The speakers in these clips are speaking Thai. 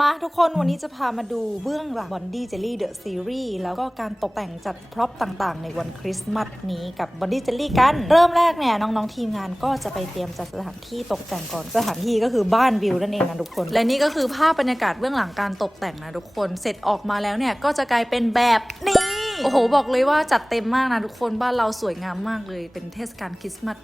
มาทุกคนวันนี้จะพามาดูเบื้องหลังบอนดี้เจลลี่เดอะซีรีส์แล้วก็การตกแต่งจัดพร็อพต่างๆ ในวันคริสต์มาสนี้กับบอนดี้เจลลี่กัน เริ่มแรกเนี่ยน้องๆทีมงานก็จะไปเตรียมจัดสถานที่ตกแต่งก่อนสถานที่ก็คือบ้านวิวนั่นเองนะทุกคน และนี่ก็คือภาพบรรยากาศเบื้องหลังการตกแต่งนะทุกคน เสร็จออกมาแล้วเนี่ยก็จะกลายเป็นแบบนี้ โอ้โห บอกเลยว่าจัดเต็มมากนะทุกคนบ้านเราสวยงามมากเลย เป็นเทศกาลคริสต์มาส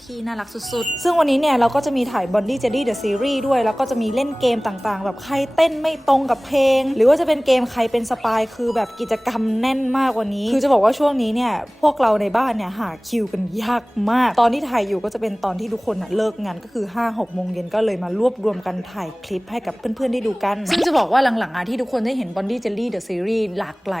ที่น่ารักสุดๆ ซึ่งวันนี้เนี่ยเราก็จะมีถ่าย Body Jelly The Series ด้วย แล้วก็จะมีเล่นเกมต่างๆ แบบใครเต้นไม่ตรงกับเพลง หรือว่าจะเป็นเกมใครเป็นสปายคือแบบกิจกรรมแน่นมากวันนี้ คือจะบอกว่าช่วงนี้เนี่ยพวกเราในบ้านเนี่ยหาคิวกันยากมาก ตอนที่ถ่ายอยู่ก็จะเป็นตอนที่ทุกคนน่ะเลิกงานก็คือ5 6โมงเย็นก็เลยมารวบรวมกันถ่ายคลิปให้กับเพื่อนๆได้ดูกัน ซึ่งจะบอกว่าหลังๆอะที่ทุกคนได้เห็น Body Jelly The Series หลากหลา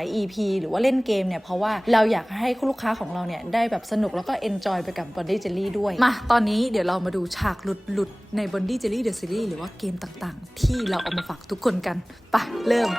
ย EP หรือว่าเล่นเกมเนี่ยเพราะว่าเราอยากให้ลูกค้าของเราเนี่ยได้แบบสนุกแล้วก็ enjoy ไปกับ Body Jelly ด้วย มา ตอนนี้เดี๋ยวเรามาดูฉากหลุดๆใน Body Jelly The Series หรือว่าเกมต่างๆ ที่เราเอามาฝากทุกคนกันไปะเริ่ม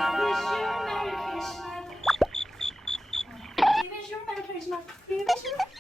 เซ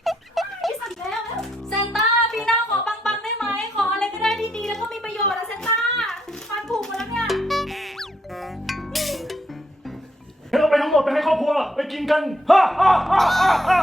กินกันฮ่าฮ่าฮ่าฮ่าฮ่า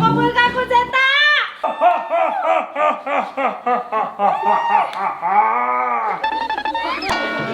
ขอบคุณค่ะคุณเซนต้า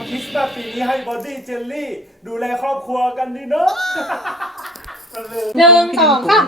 คริสต์มาสปีนี้ให้บอดี้เจลลี่ ดูแลครอบครัวกันดีเนอะหนึ่งสองสาม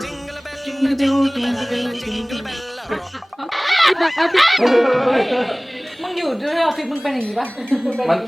มึงอยู่ด้วยออฟฟิศมึงเป็นอย่างนี้ปะ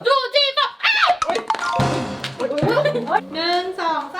ดูจีแบบหนึ่งสองสาม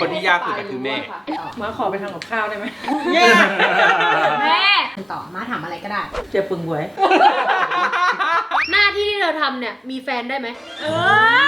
คนที่ยากสุดก็คือแม่ มาขอไปทำกับข้าวได้ไหมแม่ต่อมาถามอะไรก็ได้ เจ็บปึงหวย หน้าที่ที่เธอทำเนี่ย มีแฟนได้ไหม เอ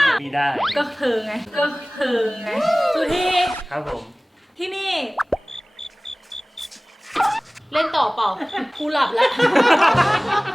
อ มีได้ ก็เธอไง ก็เธอไง สุธีครับผม ที่นี่เล่นต่อเปล่ากูหลับแล้ว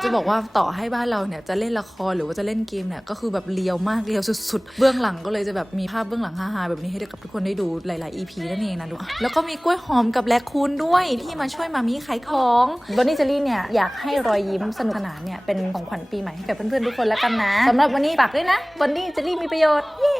จะบอกว่าต่อให้บ้านเราเนี่ยจะเล่นละครหรือว่าจะเล่นเกมเนี่ยก็คือแบบเลียวมากเลียวสุดๆ เบื้องหลังก็เลยจะแบบมีภาพเบื้องหลังฮาๆแบบนี้ให้กับทุกคนได้ดูหลายๆ EP นั่นเองนะดูแล้วก็มีกล้วยหอมกับแลคคูนด้วยที่มาช่วยมามีขายของบอนนี่เจลลี่เนี่ยอยากให้รอยยิ้มสนุกสนานเนี่ยเป็นของขวัญปีใหม่ให้กับเพื่อนๆทุกคนแล้วกันนะสำหรับวันนี้ฝากด้วยนะบอนนี่เจลลี่มีประโยชน์เย้